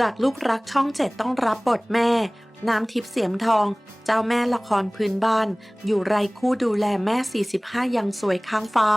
จากลูกรักช่องเจ็ดต้องรับบทแม่ น้ำทิพย์เสียมทอง เจ้าแม่ละครพื้นบ้าน อยู่ไรคู่ดูแลแม่ 45 ยังสวยค้างฟ้า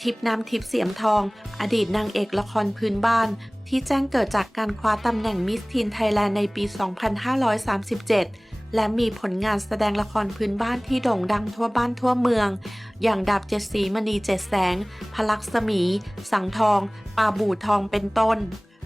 ทิพย์น้ำทิพย์เสียมทอง อดีตนางเอกละครพื้นบ้าน ที่แจ้งเกิดจากการคว้าตำแหน่งมิสทีนไทยแลนด์ในปี 2537 และมีผลงานแสดงละครพื้นบ้านที่โด่งดังทั่วบ้านทั่วเมือง อย่างดาบเจ็ดสีมณีเจ็ดแสง พลักษมี สังทองปาบู่ทองเป็นต้น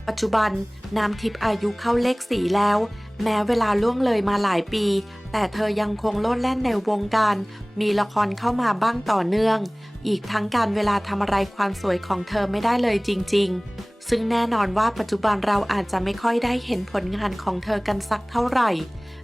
ปัจจุบันน้ำทิพย์อายุเข้าเลขสี่แล้ว แม้เวลาล่วงเลยมาหลายปี แต่เธอยังคงโลดแล่นในวงการ มีละครเข้ามาบ้างต่อเนื่อง อีกทั้งการเวลาทำอะไรความสวยของเธอไม่ได้เลยจริง ๆ ซึ่งแน่นอนว่าปัจจุบันเราอาจจะไม่ค่อยได้เห็นผลงานของเธอกันสักเท่าไหร่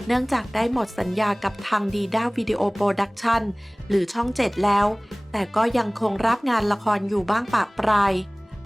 เนื่องจากได้หมดสัญญากับทางดีด้าวิดีโอโปรดักชันหรือช่อง7แล้ว แต่ก็ยังคงรับงานละครอยู่บ้างปะปราย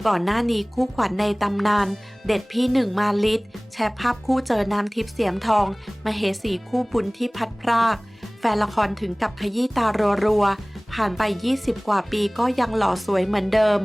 ก่อนหน้านี้คู่ขวัญในตำนาน เด็ดพี่หนึ่งมาลิศแชร์ภาพคู่เจอน้ำทิพย์เสียมทองมาเหสีคู่บุญที่พัดพราก แฟนละครถึงกับขยี้ตารัวๆผ่านไป 20 กว่าปีก็ยังหล่อสวยเหมือนเดิม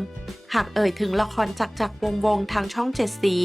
หากเอ่ยถึงละครจักจักรวงวงทางช่องเจ็ดสี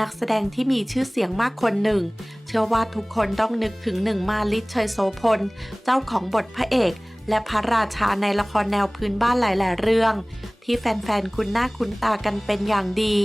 นักแสดงที่มีชื่อเสียงมากคนหนึ่ง เชื่อว่าทุกคนต้องนึกถึงหนึ่งมาลิศเชยโสพล เจ้าของบทพระเอก และพระราชาในละครแนวพื้นบ้านหลาย ๆ เรื่อง ที่แฟน ๆ คุ้นหน้าคุ้นตากันเป็นอย่างดี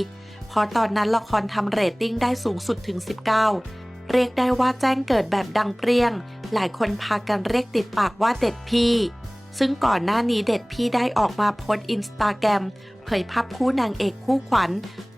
เพราะตอนนั้นละครทำเรตติ้งได้สูงสุดถึง 19 เรียกได้ว่าแจ้งเกิดแบบดังเปรี้ยง หลายคนพากันเรียกติดปากว่าเด็ดพี่ ซึ่งก่อนหน้านี้เด็ดพี่ได้ออกมาโพสต์อินสตาแกรมเผยภาพคู่นางเอกคู่ขวัญ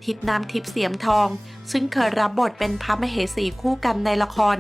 ทิดน้ำทิพเสียมทอง ซึ่งเคยรับบทเป็นพระมเหสีคู่กันในละคร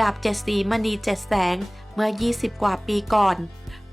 ดาบเจ็ดสีมณีเจ็ดแสง เมื่อ 20 กว่าปีก่อน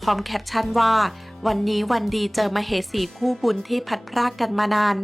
พร้อมแคปชั่นว่า วันนี้วันดีเจอมเหสีคู่บุญที่พัดพรากกันมานาน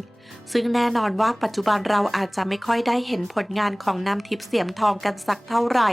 ซึ่งแน่นอนว่าปัจจุบันเราอาจจะไม่ค่อยได้เห็นผลงานของน้ำทิพย์เสียมทองกันสักเท่าไหร่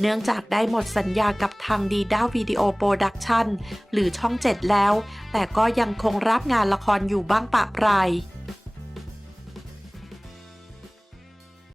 เนื่องจากได้หมดสัญญากับทางดีด้าวิดีโอโปรดักชันหรือช่อง 7 แล้ว แต่ก็ยังคงรับงานละครอยู่บ้างปะปราย